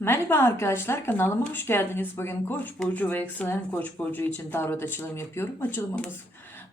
Merhaba arkadaşlar kanalıma hoş geldiniz. Bugün Koç burcu ve yükselen Koç burcu için tarot açılım yapıyorum. Açılımımız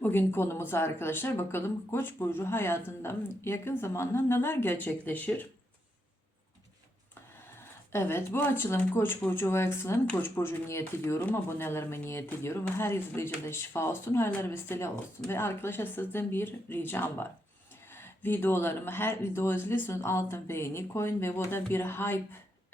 bugün konumuz arkadaşlar. Bakalım Koç burcu hayatında yakın zamanda neler gerçekleşir? Evet bu açılım Koç burcu ve yükselen Koç burcu niyet ediyorum. Abonelerime niyet ediyorum ve her izleyicide şifa olsun, hayırlar vesile olsun. Ve arkadaşlar sizden bir ricam var videolarımı her video izliyorsunuz altın beğeni koyun ve bu da bir hype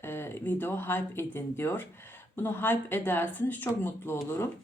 e, video hype edin diyor. Bunu hype ederseniz çok mutlu olurum.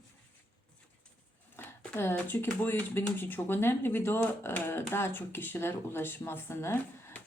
E, çünkü bu iş benim için çok önemli. Video e, daha çok kişilere ulaşmasını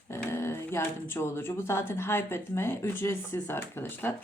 e, yardımcı olucu. Bu zaten hype etme ücretsiz arkadaşlar.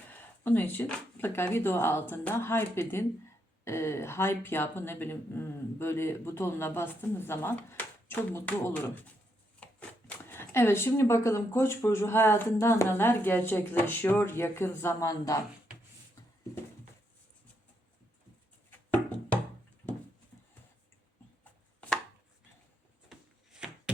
Bunun için mutlaka video altında hype edin. E, hype yapın ne bileyim hmm, böyle butonuna bastığınız zaman çok mutlu olurum. Evet şimdi bakalım Koç burcu hayatında neler gerçekleşiyor yakın zamanda.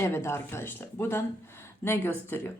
Evet arkadaşlar buradan ne gösteriyor?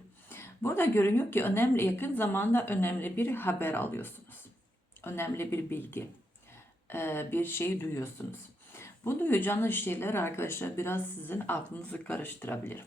Burada görünüyor ki önemli yakın zamanda önemli bir haber alıyorsunuz. Önemli bir bilgi bir şey duyuyorsunuz. Bu duyacağınız şeyler arkadaşlar biraz sizin aklınızı karıştırabilir.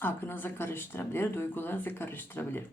Aklınızı karıştırabilir, duygularınızı karıştırabilir.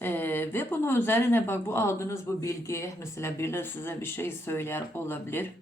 Ee, ve bunun üzerine bak bu aldığınız bu bilgi mesela birileri size bir şey söyler olabilir.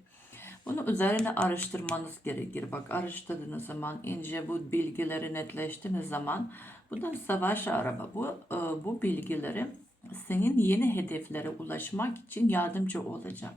Bunu üzerine araştırmanız gerekir. Bak araştırdığınız zaman ince bu bilgileri netleştiğiniz zaman bundan savaş araba bu bu bilgileri senin yeni hedeflere ulaşmak için yardımcı olacak.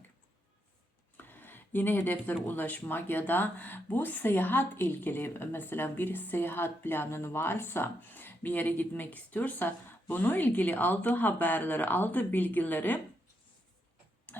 Yeni hedeflere ulaşmak ya da bu seyahat ilgili mesela bir seyahat planın varsa bir yere gitmek istiyorsa bunu ilgili aldığı haberleri, aldığı bilgileri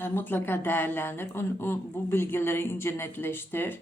e, mutlaka değerlendir. bu bilgileri ince netleştir,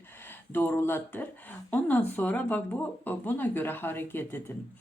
doğrulattır. Ondan sonra bak bu buna göre hareket edin.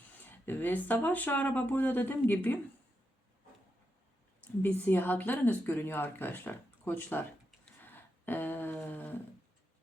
Ve savaş araba burada dediğim gibi bir seyahatleriniz görünüyor arkadaşlar. Koçlar. Ee,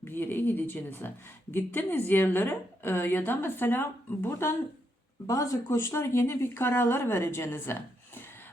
bir yere gideceğinize. Gittiğiniz yerlere e, ya da mesela buradan bazı koçlar yeni bir kararlar vereceğinize.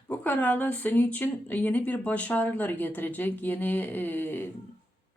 Bu kararlar senin için yeni bir başarılar getirecek. Yeni e,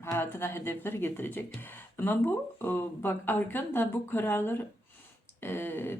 hayatına hedefler getirecek. Ama bu e, bak arkanda bu kararlar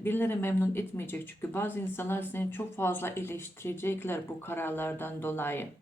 birileri memnun etmeyecek. Çünkü bazı insanlar seni çok fazla eleştirecekler bu kararlardan dolayı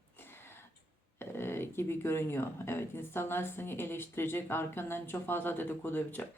e, gibi görünüyor. Evet insanlar seni eleştirecek, arkandan çok fazla dedikodu yapacak.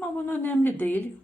Ama bu önemli değil.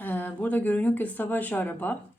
E, burada görünüyor ki savaş araba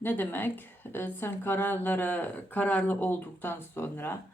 ne demek? Sen kararlara kararlı olduktan sonra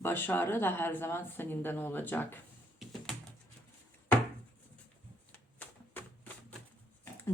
başarı da her zaman seninden olacak.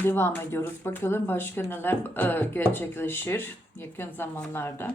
Devam ediyoruz. Bakalım başka neler e, gerçekleşir yakın zamanlarda.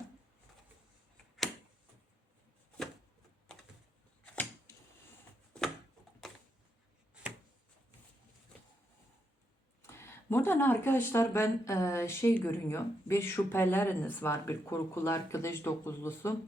Buradan arkadaşlar ben e, şey görünüyor. Bir şüpheleriniz var. Bir korkular kılıç dokuzlusu.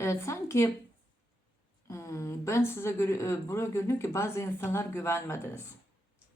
E, sanki hmm, ben size göre, e, buraya görünüyor ki bazı insanlar güvenmediniz.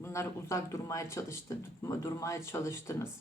Bunları uzak durmaya çalıştı, durmaya çalıştınız.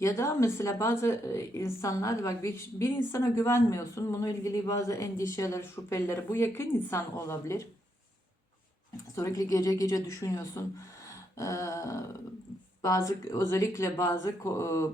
Ya da mesela bazı e, insanlar bak bir, bir insana güvenmiyorsun. Bununla ilgili bazı endişeler, şüpheler. Bu yakın insan olabilir. Sürekli gece gece düşünüyorsun. Ee, bazı özellikle bazı e,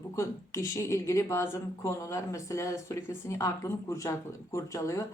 bu kişi ilgili bazı konular mesela sürekli senin aklını kurcalıyor.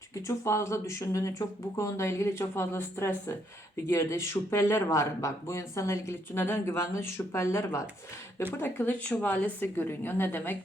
Çünkü çok fazla düşündüğünü, çok bu konuda ilgili çok fazla stres girdi. Şüpheler var. Bak bu insanla ilgili neden güvenme şüpheler var. Ve burada kılıç şövalyesi görünüyor. Ne demek?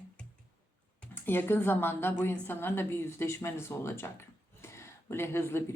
Yakın zamanda bu insanlarla bir yüzleşmeniz olacak. Böyle hızlı bir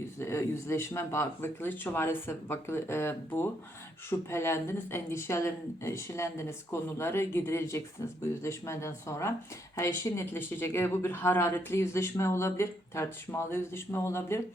yüzleşme bak ve kılıç şövalyesi bak, e, bu şüphelendiniz, endişelendiniz konuları gidereceksiniz bu yüzleşmeden sonra. Her şey netleşecek. Evet, bu bir hararetli yüzleşme olabilir, tartışmalı yüzleşme olabilir.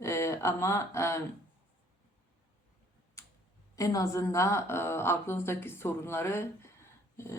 Ee, ama e, en azından e, aklınızdaki sorunları e,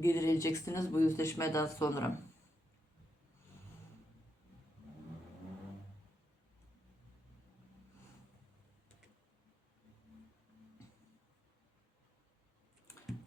gidereceksiniz bu yüzleşmeden sonra.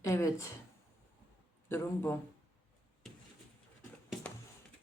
Evet. Durum bu.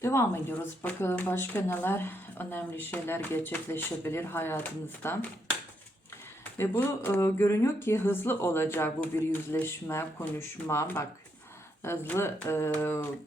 Devam ediyoruz. Bakalım başka neler önemli şeyler gerçekleşebilir hayatımızda. Ve bu e, görünüyor ki hızlı olacak bu bir yüzleşme, konuşma. Bak hızlı e,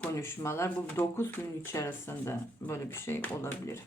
konuşmalar bu 9 gün içerisinde böyle bir şey olabilir.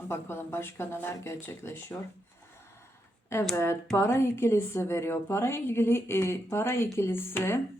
Bakalım başka neler gerçekleşiyor. Evet, para ikilisi veriyor. Para ilgili e, para ikilisi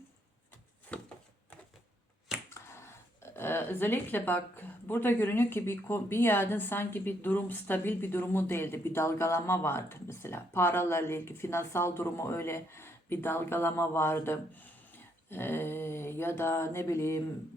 e, özellikle bak burada görünüyor ki bir bir yerden sanki bir durum stabil bir durumu değildi. Bir dalgalama vardı mesela. Paralarla ilgili finansal durumu öyle bir dalgalama vardı. E, ya da ne bileyim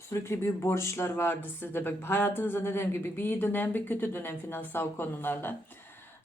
sürekli bir borçlar vardı sizde. Bak hayatınızda dediğim gibi bir iyi dönem bir kötü dönem finansal konularla.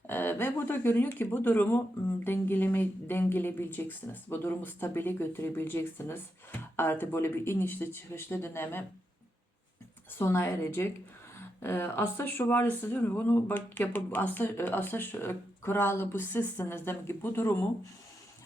Ee, ve burada görünüyor ki bu durumu m, dengeleme, dengeleyebileceksiniz. Bu durumu stabile götürebileceksiniz. Artık böyle bir inişli çıkışlı döneme sona erecek. Ee, aslında şu var diyorum bunu bak yapıp aslında, aslında şu, e, kralı bu sizsiniz demek ki bu durumu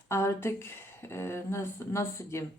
artık e, nasıl, nasıl diyeyim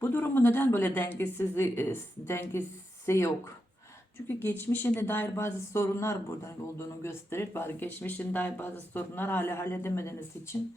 bu durumu neden böyle dengesiz e, dengesi yok? Çünkü geçmişine dair bazı sorunlar buradan olduğunu gösterir. Bazı geçmişine dair bazı sorunlar hala halledemediğiniz için.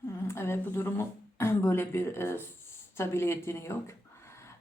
Hmm, Evet bu durumu böyle bir e, stabiliyetini yok.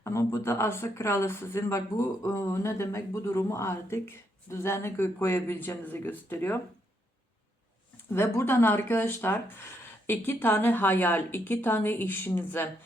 Ama bu da aslı kralı sizin. Bak bu e, ne demek? Bu durumu artık düzenli koy- koyabileceğinizi gösteriyor. Ve buradan arkadaşlar iki tane hayal, iki tane işinize,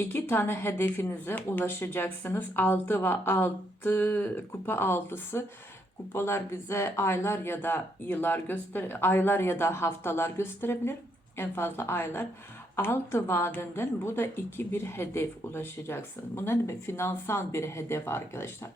iki tane hedefinize ulaşacaksınız. Altı ve altı kupa altısı kupalar bize aylar ya da yıllar göster aylar ya da haftalar gösterebilir. En fazla aylar. Altı vadenden bu da iki bir hedef ulaşacaksın. Bu ne demek? Finansal bir hedef arkadaşlar.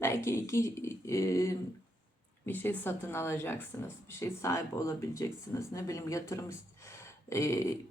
Belki iki e, bir şey satın alacaksınız. Bir şey sahip olabileceksiniz. Ne bileyim yatırım e,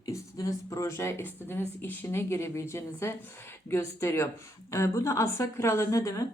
istediğiniz proje, istediğiniz işine girebileceğinize gösteriyor. E, bu da asa kralı ne demek?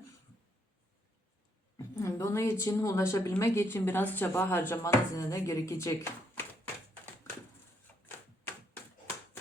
Bunun için ulaşabilmek için biraz çaba harcamanız yine de gerekecek.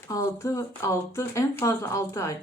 6, 6 en fazla 6 ay.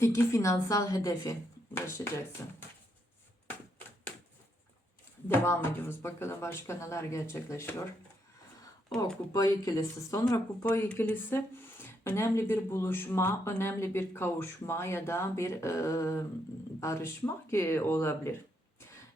İki finansal hedefi ulaşacaksın. Devam ediyoruz. Bakalım başka neler gerçekleşiyor. O kupa ikilisi. Sonra kupa ikilisi önemli bir buluşma, önemli bir kavuşma ya da bir e, barışma ki olabilir.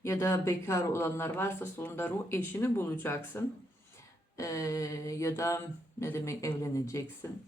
Ya da bekar olanlar varsa sonunda ruh eşini bulacaksın. E, ya da ne demek evleneceksin.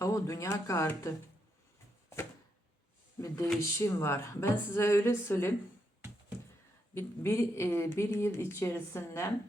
O dünya kartı. Bir değişim var. Ben size öyle söyleyeyim. Bir, bir, e, bir yıl içerisinde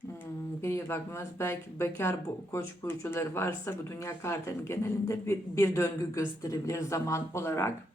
hmm, bir yıl bakmaz belki bekar bu, koç burcuları varsa bu dünya kartının genelinde bir, bir döngü gösterebilir zaman olarak.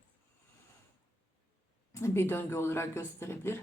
Bir döngü olarak gösterebilir.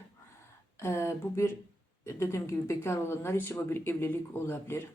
Ee, bu bir dediğim gibi bekar olanlar için bu bir evlilik olabilir.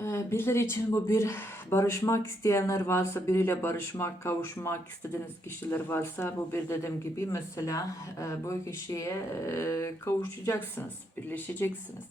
Ee, Bizler için bu bir barışmak isteyenler varsa, biriyle barışmak, kavuşmak istediğiniz kişiler varsa bu bir dediğim gibi mesela e, bu kişiye e, kavuşacaksınız, birleşeceksiniz.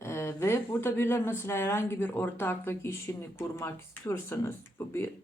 E, Ve burada biriler mesela herhangi bir ortaklık işini kurmak istiyorsanız bu bir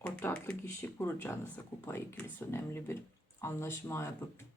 ortaklık işi kuracağınızda kupa ikilisi önemli bir anlaşma yapıp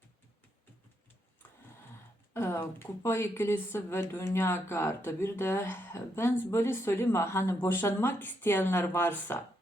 Kupa ikilisi ve dünya kartı. Bir de ben böyle söyleyeyim? Hani boşanmak isteyenler varsa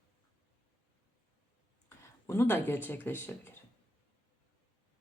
bunu da gerçekleşebilir.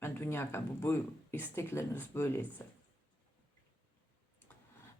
Ben dünya kartı. Bu, istekleriniz böyleyse.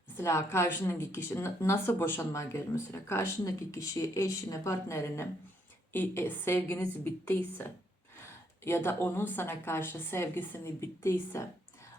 Mesela karşındaki kişi nasıl boşanmaya gelir mesela? Karşındaki kişi eşine, partnerine e, e, sevginiz bittiyse ya da onun sana karşı sevgisini bittiyse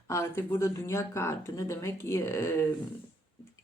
artık burada dünya kartı ne demek? E,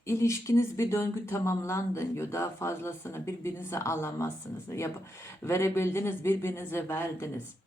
ilişkiniz bir döngü tamamlandı diyor. Daha fazlasını birbirinize alamazsınız. Yap verebildiniz, birbirinize verdiniz.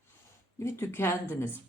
Ve tükendiniz.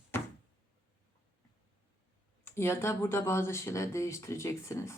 Ya da burada bazı şeyler değiştireceksiniz.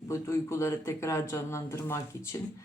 Bu duyguları tekrar canlandırmak için.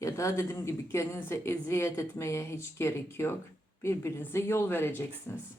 Ya da dediğim gibi kendinize eziyet etmeye hiç gerek yok. Birbirinize yol vereceksiniz.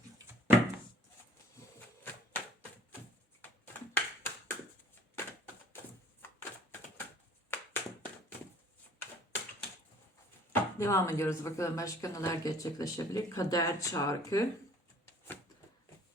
Devam ediyoruz bakalım başka neler gerçekleşebilir. Kader çarkı.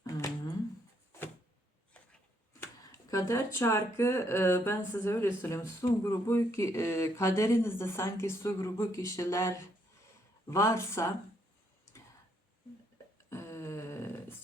Hı. Kader çarkı e, ben size öyle söyleyeyim. Su grubu ki e, kaderinizde sanki su grubu kişiler varsa e,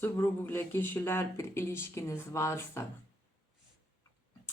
su grubuyla kişiler bir ilişkiniz varsa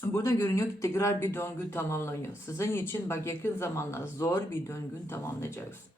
burada görünüyor ki tekrar bir döngü tamamlanıyor. Sizin için bak yakın zamanla zor bir döngü tamamlayacaksın.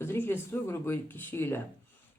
Özellikle su grubu kişiyle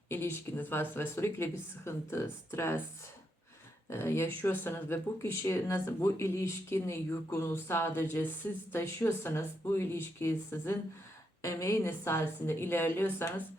ilişkiniz varsa ve sürekli bir sıkıntı, stres, e, yaşıyorsanız ve bu kişi nasıl bu ilişkinin yükünü sadece siz taşıyorsanız bu ilişki sizin emeğiniz sayesinde ilerliyorsanız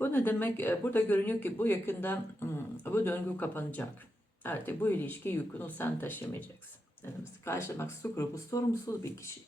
bu ne demek? E, Burada görünüyor ki bu yakında hmm, bu döngü kapanacak. Artık bu ilişki yükünü sen taşımayacaksın. Yani karşılamak su grubu sorumsuz bir kişi.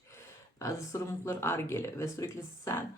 Bazı sorumluluklar ağır gelir ve sürekli sen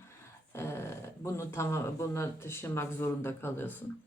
e, bunu tamam bunu taşımak zorunda kalıyorsun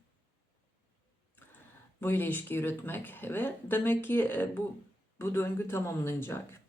bu ilişkiyi yürütmek ve demek ki e, bu bu döngü tamamlanacak.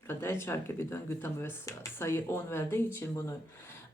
Kader çarkı bir döngü tam ve sayı 10 verdiği için bunu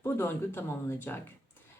bu döngü tamamlanacak.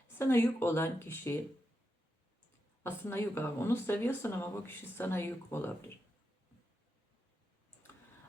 Sana yük olan kişi aslında yük abi. Onu seviyorsun ama bu kişi sana yük olabilir.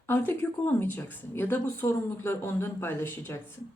Artık yük olmayacaksın ya da bu sorumlulukları ondan paylaşacaksın.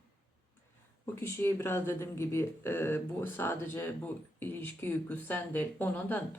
Bu kişiye biraz dediğim gibi e, bu sadece bu ilişki yükü sen değil onadan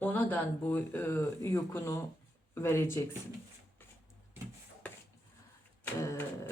onadan bu e, yükünü vereceksin. E,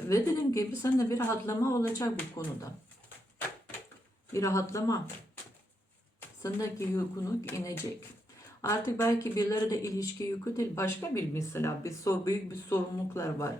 ve dediğim gibi sende bir rahatlama olacak bu konuda. Bir rahatlama. Sendeki yükünü inecek. Artık belki birileri de ilişki yükü değil başka bir mesela bir sor büyük bir sorumluluklar var.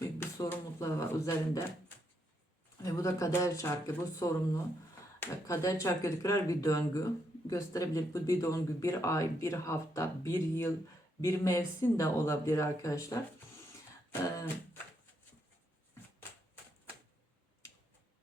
Büyük bir sorumluluklar var üzerinde. Ve bu da kader çarkı, bu sorumlu. E, Kader çarkı tekrar bir döngü gösterebilir. Bu bir döngü, bir ay, bir hafta, bir yıl, bir mevsim de olabilir arkadaşlar. Ee,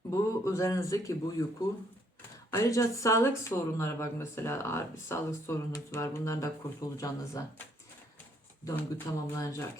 bu üzerinizdeki bu yükü Ayrıca sağlık sorunları bak mesela ağır bir sağlık sorununuz var. Bundan da kurtulacağınıza döngü tamamlanacak.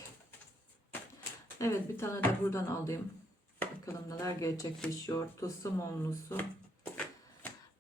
Evet bir tane de buradan alayım. Bakalım neler gerçekleşiyor. Tılsım onlusu.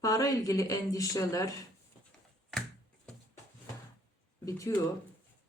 Para ilgili endişeler bitiyor.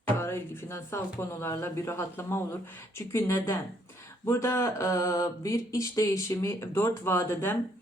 Para ilgili finansal konularla bir rahatlama olur. Çünkü neden? Burada bir iş değişimi dört vadeden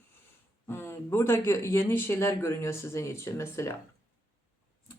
burada gö- yeni şeyler görünüyor sizin için mesela.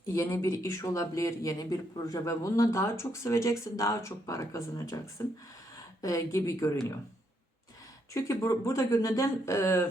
Yeni bir iş olabilir, yeni bir proje ve bununla daha çok seveceksin, daha çok para kazanacaksın e, gibi görünüyor. Çünkü bu, burada neden e,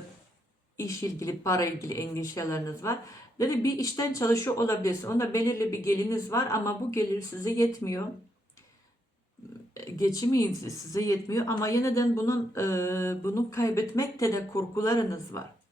iş ilgili, para ilgili endişeleriniz var? Dedi bir işten çalışıyor olabilirsin. Onda belirli bir geliriniz var ama bu gelir size yetmiyor. Geçimi size yetmiyor ama yeniden bunun e, bunu kaybetmekte de korkularınız var.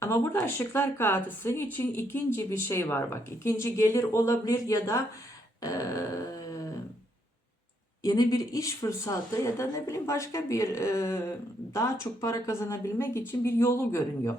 Ama burada ışıklar kartı senin için ikinci bir şey var bak. İkinci gelir olabilir ya da e, yeni bir iş fırsatı ya da ne bileyim başka bir e, daha çok para kazanabilmek için bir yolu görünüyor.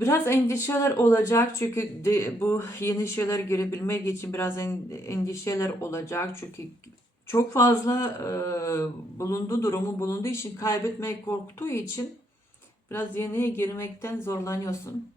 Biraz endişeler olacak çünkü de, bu yeni şeyler görebilmek için biraz en- endişeler olacak çünkü çok fazla e, bulunduğu durumu bulunduğu için kaybetmeyi korktuğu için biraz yeniye girmekten zorlanıyorsun.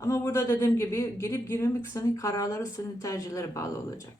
Ama burada dediğim gibi girip girmemek senin kararları, senin tercihlere bağlı olacak.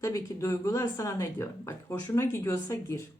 Tabii ki duygular sana ne diyor? Bak hoşuna gidiyorsa gir.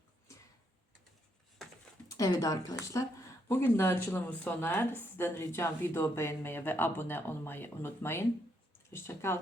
Evet arkadaşlar. Bugün de açılımımız sona erdi. Sizden ricam video beğenmeyi ve abone olmayı unutmayın. Hoşçakal.